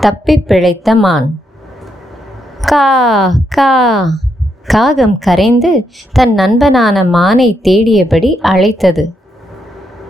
தப்பிப் பிழைத்த மான். கா கா. காகம் கரைந்து தன் நண்பனான மானை தேடியபடி அழைத்தது.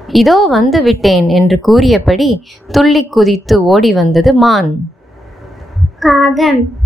இதோ வந்து விட்டேன் என்று கூறியபடி துள்ளி குதித்து ஓடி வந்தது மான். காகம்.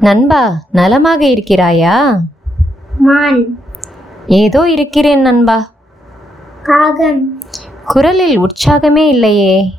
நண்பா நலமாக இருக்கிறாயா? மான். ஏதோ இருக்கிறேன் நண்பா. காகம். குரலில் உற்சாகமே இல்லையே.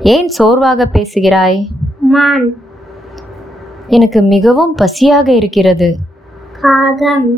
ஏன் சோர்வாக பேசுகிறாய்? மான் எனக்கு மிகவும் பசியாக இருக்கிறது. காகம்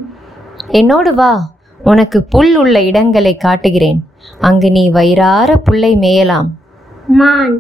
என்னோடு வா உனக்கு புல் உள்ள இடங்களை காட்டுகிறேன். அங்கு நீ வயிறார புல்லை மேயலாம். மான்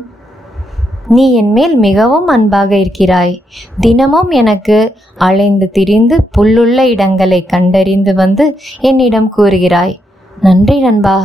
நீ என் மேல் மிகவும் அன்பாக இருக்கிறாய். தினமும் எனக்கு அலைந்து திரிந்து புல்லுள்ள இடங்களை கண்டறிந்து வந்து என்னிடம் கூறுகிறாய். நன்றி நண்பா.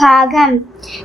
காகம்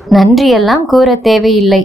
நன்றியெல்லாம் கூற தேவையில்லை.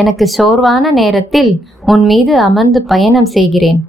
எனக்கு சோர்வான நேரத்தில் உன் மீது அமர்ந்து பயணம் செய்கிறேன்.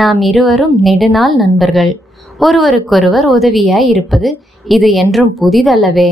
நாம் இருவரும் நெடுநாள் நண்பர்கள். ஒருவருக்கொருவர் உதவியாய் இருப்பது இது என்றும் புதிதல்லவே.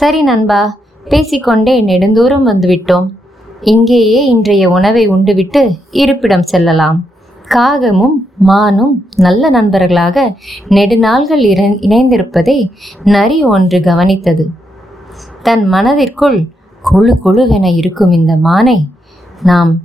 சரி நண்பா பேசிக்கொண்டே நெடுந்தூரம் வந்துவிட்டோம். இங்கேயே இன்றைய உணவை உண்டுவிட்டு இருப்பிடம் செல்லலாம். காகமும் மானும் நல்ல நண்பர்களாக நெடுநாள்கள் இணை- இணைந்திருப்பதை நரி ஒன்று கவனித்தது. தன் மனதிற்குள் குழு குழுவென இருக்கும் இந்த மானை நாம்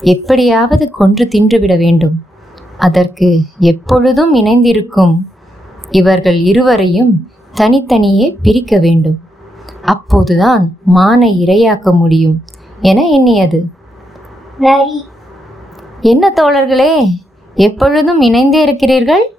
எப்படியாவது கொன்று தின்றுவிட வேண்டும். அதற்கு எப்பொழுதும் இணைந்திருக்கும் இவர்கள் இருவரையும் தனித்தனியே பிரிக்க வேண்டும். அப்போதுதான் மானை இரையாக்க முடியும் என எண்ணியது. நரி. என்ன தோழர்களே எப்பொழுதும் இணைந்தே இருக்கிறீர்கள்?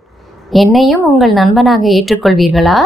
என்னையும் உங்கள் நண்பனாக ஏற்றுக்கொள்வீர்களா?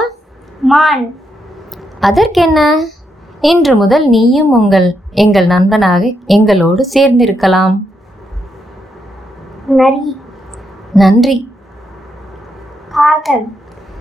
மான். அதற்கென்ன? இன்று முதல் நீயும் உங்கள் எங்கள் நண்பனாக எங்களோடு சேர்ந்திருக்கலாம். நரி. நன்றி.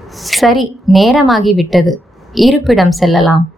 சரி நேரமாகிவிட்டது. இருப்பிடம் செல்லலாம்.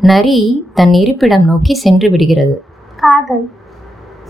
நரி தன் இருப்பிடம் நோக்கி சென்று விடுகிறது.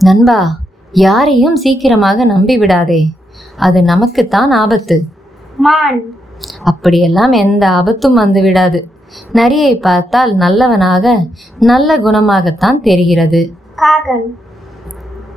நண்பா யாரையும் சீக்கிரமாக நம்பி விடாதே அது நமக்குத்தான் ஆபத்து. மான். அப்படியெல்லாம் எந்த ஆபத்தும் வந்து விடாது. நரியை பார்த்தால் நல்லவனாக நல்ல குணமாகத்தான் தெரிகிறது.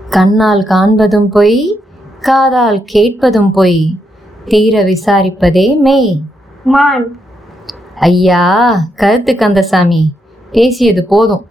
கண்ணால் காண்பதும் பொய் காதால் கேட்பதும் பொய். தீர விசாரிப்பதே மெய். மான். ஐயா கருத்து கந்தசாமி பேசியது போதும்.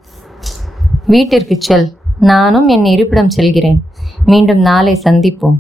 வீட்டிற்கு செல். நானும் என் இருப்பிடம் செல்கிறேன். மீண்டும் நாளை சந்திப்போம்.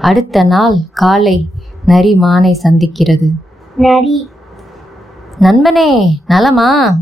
அடுத்த நாள் காலை நரி மானை சந்திக்கிறது. நரி. நண்பனே நலமா?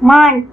மான்.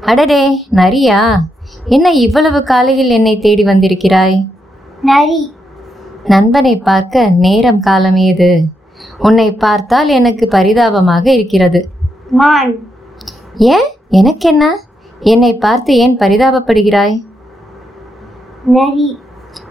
அடடே நரியா? என்ன இவ்வளவு காலையில் என்னை தேடி வந்திருக்கிறாய்? நரி. நண்பனை பார்க்க நேரம் காலம் ஏது? உன்னை பார்த்தால் எனக்கு பரிதாபமாக இருக்கிறது. மான். ஏன்? எனக்கென்ன? என்னை பார்த்து ஏன் பரிதாபப்படுகிறாய்? நரி.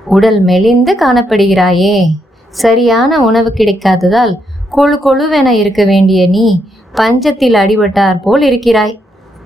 உடல் மெலிந்து காணப்படுகிறாயே. சரியான உணவு கிடைக்காததால் கொழு கொழுவென இருக்க வேண்டிய நீ பஞ்சத்தில் அடிபட்டார் போல் இருக்கிறாய்.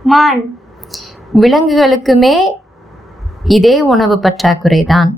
மான். விலங்குகளுக்குமே இதே உணவு பற்றாக்குறைதான்.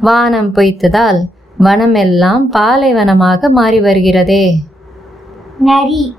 வானம் பொய்த்ததால் வனமெல்லாம் பாலைவனமாக மாறி வருகிறதே. நரி.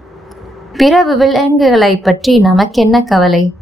பிற விலங்குகளை பற்றி நமக்கென்ன கவலை?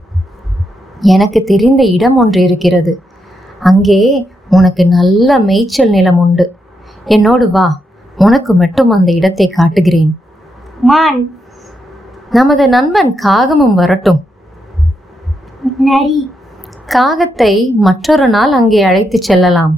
எனக்கு தெரிந்த இடம் ஒன்று இருக்கிறது. அங்கே உனக்கு நல்ல மேய்ச்சல் நிலம் உண்டு. என்னோடு வா உனக்கு மட்டும் அந்த இடத்தை காட்டுகிறேன். மான். நமது நண்பன் காகமும் வரட்டும். நரி. காகத்தை மற்றொரு நாள் அங்கே அழைத்துச் செல்லலாம்.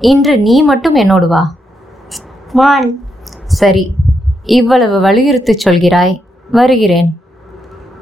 இன்று நீ மட்டும் என்னோடு வா. மான். சரி இவ்வளவு வலியுறுத்திச் சொல்கிறாய். வருகிறேன்.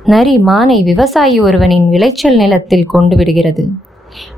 நரி மானை விவசாயி ஒருவனின் விளைச்சல் நிலத்தில் கொண்டு விடுகிறது.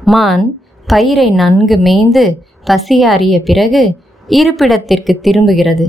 மான் பயிரை நன்கு மேய்ந்து பசியாறிய பிறகு இருப்பிடத்திற்கு திரும்புகிறது.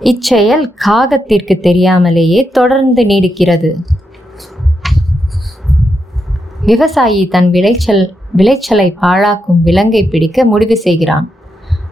இச்செயல் காகத்திற்கு தெரியாமலேயே தொடர்ந்து நீடிக்கிறது. விவசாயி தன் விளைச்சல் விளைச்சலை பாழாக்கும் விலங்கை பிடிக்க முடிவு செய்கிறான்.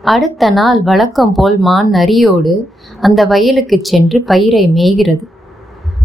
அடுத்த நாள் வழக்கம் போல் மான் நரியோடு அந்த வயலுக்கு சென்று பயிரை மேய்கிறது.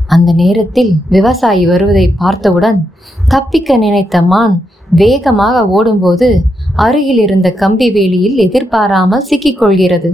அந்த நேரத்தில் விவசாயி வருவதை பார்த்தவுடன் தப்பிக்க நினைத்த மான் வேகமாக ஓடும்போது அருகில் இருந்த கம்பி வேலியில் எதிர்பாராமல் சிக்கிக்கொள்கிறது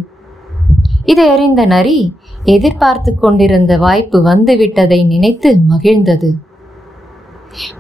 இதை அறிந்த நரி எதிர்பார்த்து கொண்டிருந்த வாய்ப்பு வந்துவிட்டதை நினைத்து மகிழ்ந்தது.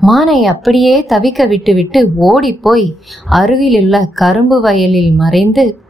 மானை அப்படியே தவிக்க விட்டுவிட்டு ஓடிப்போய் அருகிலுள்ள கரும்பு வயலில் மறைந்து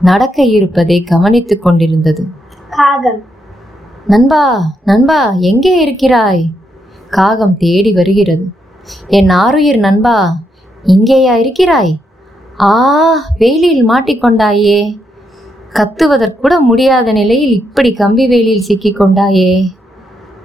நடக்க இருப்பதை கவனித்துக் கொண்டிருந்தது. காகம். நண்பா நண்பா எங்கே இருக்கிறாய்? காகம் தேடி வருகிறது. என் ஆருயிர் நண்பா இங்கேயா இருக்கிறாய்? ஆ வேலியில் மாட்டிக்கொண்டாயே. கத்துவதற்கூட முடியாத நிலையில் இப்படி கம்பி வேலியில் சிக்கிக் கொண்டாயே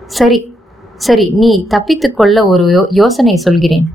சரி சரி நீ தப்பித்துக்கொள்ள ஒரு யோ- யோசனை சொல்கிறேன்.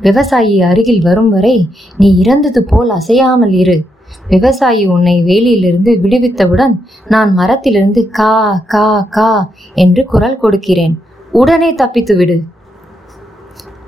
விவசாயி அருகில் வரும் வரை நீ இறந்தது போல் அசையாமல் இரு. விவசாயி உன்னை வேலியிலிருந்து விடுவித்தவுடன் நான் மரத்திலிருந்து கா கா கா என்று குரல் கொடுக்கிறேன். உடனே தப்பித்து விடு.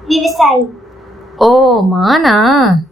விவசாயி. ஓ மானா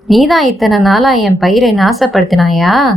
நீதான் இத்தனை நாளா என் பயிரை நாசப்படுத்தினாயா?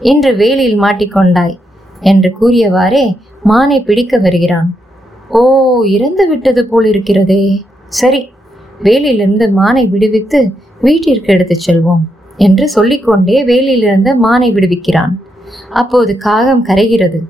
இன்று வேலியில் மாட்டிக்கொண்டாய் என்று கூறியவாறே மானை பிடிக்க வருகிறான். ஓ இறந்து விட்டது போல் இருக்கிறதே. சரி வேலியிலிருந்து மானை விடுவித்து வீட்டிற்கு எடுத்துச் செல்வோம். என்று சொல்லிக்கொண்டே வேலியிலிருந்து மானை விடுவிக்கிறான். அப்போது காகம் கரைகிறது.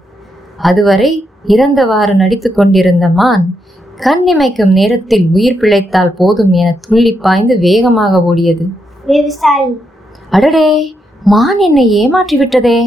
அதுவரை இறந்தவாறு நடித்துக் கொண்டிருந்த மான் கண் இமைக்கும் நேரத்தில் உயிர் பிழைத்தால் போதும் என துள்ளி பாய்ந்து வேகமாக ஓடியது. அடடே மான் என்னை ஏமாற்றி விட்டதே.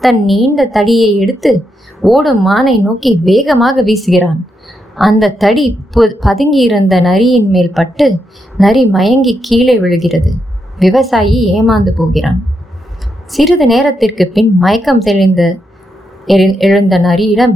தன் நீண்ட தடியை எடுத்து ஓடும் மானை நோக்கி வேகமாக வீசுகிறான். அந்த தடி பதுங்கியிருந்த நரியின் மேல் பட்டு நரி மயங்கி கீழே விழுகிறது. விவசாயி ஏமாந்து போகிறான். சிறிது நேரத்திற்கு பின் மயக்கம் தெளிந்த எழு- எழுந்த நரியிடம்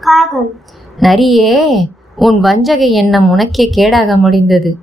காகம். நரியே உன் வஞ்சக எண்ணம் உனக்கே கேடாக முடிந்தது.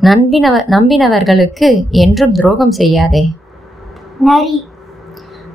நம்பினவ நம்பினவர்களுக்கு என்றும் துரோகம் செய்யாதே. நரி.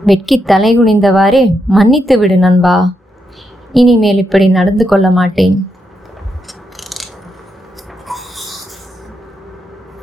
வெட்கி தலைகுனிந்தவாறே மன்னித்து விடு நண்பா. இனிமேல் இப்படி நடந்து கொள்ள மாட்டேன்.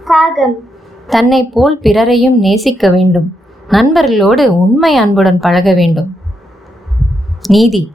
காகம். தன்னை போல் பிறரையும் நேசிக்க வேண்டும். நண்பர்களோடு உண்மை அன்புடன் பழக வேண்டும். நீதி.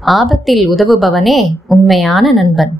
ஆபத்தில் உதவுபவனே உண்மையான நண்பன்.